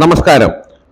നമസ്കാരം.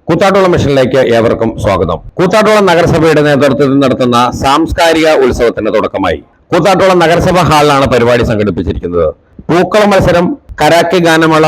കൂത്താട്ടുകുളം മിഷനിലേക്ക് ഏവർക്കും സ്വാഗതം. കൂത്താട്ടുകുളം നഗരസഭയുടെ നേതൃത്വത്തിൽ നടത്തുന്ന സാംസ്കാരിക ഉത്സവത്തിന്റെ തുടക്കമായി കൂത്താട്ടുകുളം നഗരസഭ ഹാളിലാണ് പരിപാടി സംഘടിപ്പിച്ചിരിക്കുന്നത്. പൂക്കള മത്സരം കരാക്കി ഗാനമേള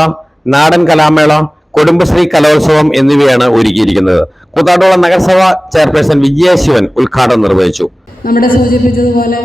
നാടൻ കലാമേള കുടുംബശ്രീ കലോത്സവം എന്നിവയാണ് ഒരുക്കിയിരിക്കുന്നത്. കൂത്താട്ടുകുളം നഗരസഭ ചെയർപേഴ്സൺ വിജയശിവൻ ഉദ്ഘാടനം നിർവഹിച്ചു. നമ്മുടെ സൂചിപ്പിച്ചതുപോലെ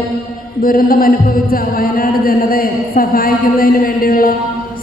ദുരന്തം അനുഭവിച്ച വയനാട് ജനതയെ സഹായിക്കുന്നതിന് വേണ്ടിയുള്ള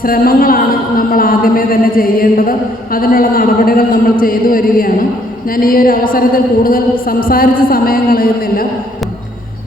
ശ്രമങ്ങളാണ് നമ്മൾ ആദ്യമേ തന്നെ ചെയ്യേണ്ടത്. അതിനുള്ള നടപടികൾ നമ്മൾ ചെയ്തു വരികയാണ്. ഞാൻ ഈ ഒരു അവസരത്തിൽ കൂടുതൽ സംസാരിച്ച സമയം കളയുന്നില്ല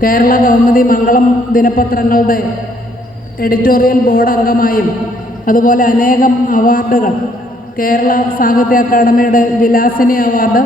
കേരള കൗമുദി മംഗളം ദിനപത്രങ്ങളുടെ എഡിറ്റോറിയൽ ബോർഡ് അംഗമായും അതുപോലെ അനേകം അവാർഡുകൾ കേരള സാഹിത്യ അക്കാദമിയുടെ വിലാസിനി അവാർഡ്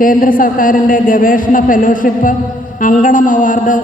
കേന്ദ്ര സർക്കാരിന്റെ ഗവേഷണ ഫെലോഷിപ്പ് അങ്കണം അവാർഡ്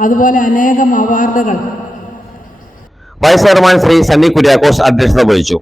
അതുപോലെ അനേകം അവാർഡുകൾ വൈസ് ചെയർമാൻ ശ്രീ സണ്ണി കുര്യാക്കോസ് അധ്യക്ഷത വഹിച്ചു.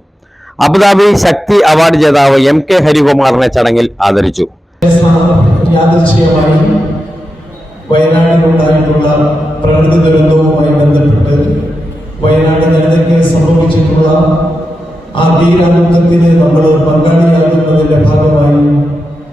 അബുദാബി ശക്തി അവാർഡ് ജേതാവ് എം കെ ഹരികുമാറിനെ ചടങ്ങിൽ ആദരിച്ചു. വയനാടിലുണ്ടായിട്ടുള്ള പ്രകൃതി ദുരന്തവുമായി ബന്ധപ്പെട്ട് വയനാട് ജനതയ്ക്ക് സംഭവിച്ചിട്ടുള്ള ആ ധീരാനന്ദത്തിന് നമ്മൾ പങ്കാളിയാകുന്നതിന്റെ ഭാഗമായി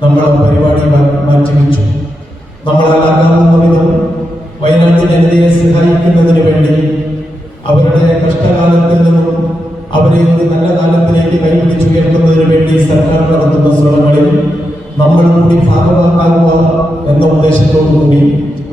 നമ്മൾ പരിപാടി മാറ്റിവെച്ചു. നമ്മളാകാവുന്ന വിധം വയനാട് ജനതയെ സഹായിക്കുന്നതിന് വേണ്ടി അവരുടെ കഷ്ടകാലത്തിൽ നിന്നും അവരെ ഒരു നല്ല കാലത്തിലേക്ക് കൈപിടിച്ചുയർത്തുന്നതിന് വേണ്ടി സർക്കാർ നടത്തുന്ന ശ്രമങ്ങളിൽ നമ്മൾ കൂടി ഭാഗമാക്കാവുക എന്ന ഉദ്ദേശത്തോടു കൂടി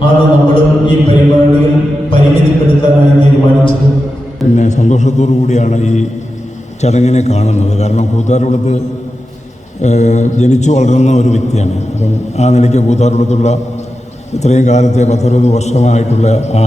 ആണ് നമ്മൾ ഈ പരിപാടിയിൽ പരിമിതിപ്പെടുത്താനായി തീരുമാനിച്ചത്. പിന്നെ സന്തോഷത്തോടു കൂടിയാണ് ഈ ചടങ്ങിനെ കാണുന്നത്. കാരണം കൂത്താറുകുളത്ത് ജനിച്ചു വളരുന്ന ഒരു വ്യക്തിയാണ്. അപ്പം ആ നിലയ്ക്ക് കൂത്താറുകുളത്തുള്ള ഇത്രയും കാലത്തെ പത്തറുപത് വർഷമായിട്ടുള്ള ആ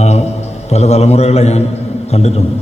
പല തലമുറകളെ ഞാൻ കണ്ടിട്ടുണ്ട്.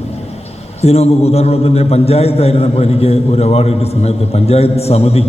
ഇതിനു മുമ്പ് കൂത്താറുകുളത്തിന്റെ പഞ്ചായത്തായിരുന്നപ്പോൾ എനിക്ക് ഒരു അവാർഡ് കിട്ടിയ സമയത്ത് പഞ്ചായത്ത് സമിതി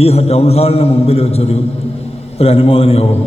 ഈ ടൗൺ ഹാളിന് മുമ്പിൽ വെച്ചൊരു ഒരു അനുമോദന യോഗം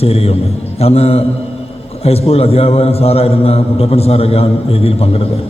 ചേരുകയുണ്ട് അന്ന് ഹൈസ്കൂൾ അധ്യാപകൻ സാറായിരുന്ന കുട്ടപ്പൻ സാറൊക്കെ ആ വേദിയിൽ പങ്കെടുത്തത്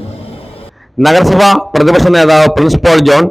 നഗരസഭ പ്രതിപക്ഷ നേതാവ് principal John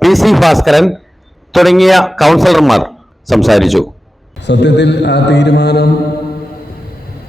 P C Bhaskaran തുടങ്ങിയ കൗൺസിലർമാർ സംസാരിച്ചു. സത്യത്തിൽ ആ തീരുമാനം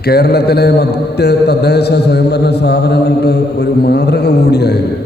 കേരളത്തിലെ മറ്റ് തദ്ദേശ സ്വയംഭരണ സ്ഥാപനങ്ങൾക്ക് ഒരു മാതൃക കൂടിയായിരുന്നു.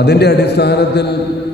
അതിന്റെ അടിസ്ഥാനത്തിൽ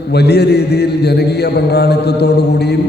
വലിയ രീതിയിൽ ജനകീയ പങ്കാളിത്തത്തോടു കൂടിയും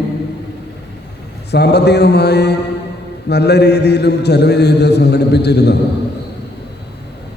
സാമ്പത്തികമായി നല്ല രീതിയിലും ചെലവ് ചെയ്ത് സംഘടിപ്പിച്ചിരുന്നത്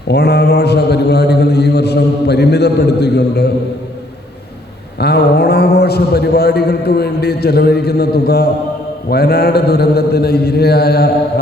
ഓണാഘോഷ പരിപാടികൾ ഈ വർഷം പരിമിതപ്പെടുത്തിക്കൊണ്ട് ആ ഓണാഘോഷ പരിപാടികൾക്ക് വേണ്ടി ചെലവഴിക്കുന്ന തുക വയനാട് ദുരന്തത്തിന് ഇരയായ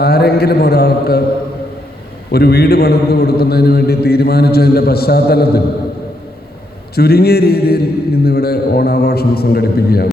ആരെങ്കിലും ഒരാൾക്ക് ഒരു വീട് പണിത് കൊടുക്കുന്നതിന് വേണ്ടി തീരുമാനിച്ചതിന്റെ പശ്ചാത്തലത്തിൽ ചുരുങ്ങിയ രീതിയിൽ ഇന്നിവിടെ ഓണാഘോഷം സംഘടിപ്പിക്കുകയാണ്.